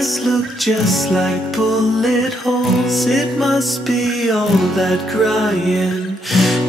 eyes look just like bullet holes. It must be all that crying.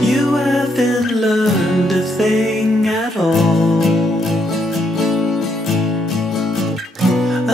You haven't learned a thing at all.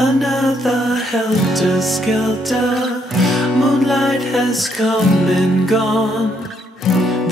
Another helter skelter. Moonlight has come and gone.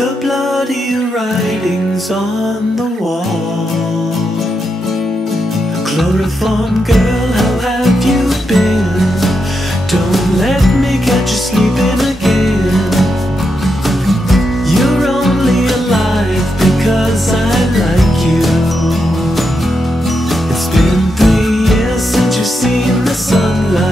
The bloody writings on the wall. Chloroform girl, how let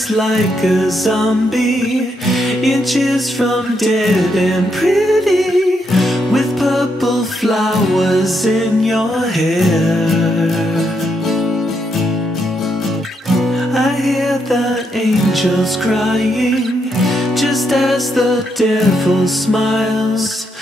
just like a zombie, inches from dead and pretty, with purple flowers in your hair. I hear the angels crying just as the devil smiles.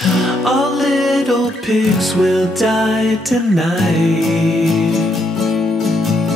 All little pigs will die tonight.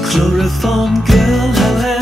Chloroform girl, how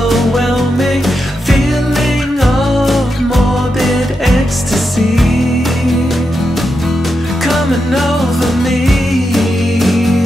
ecstasy coming over me.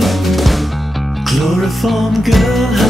Chloroform girl,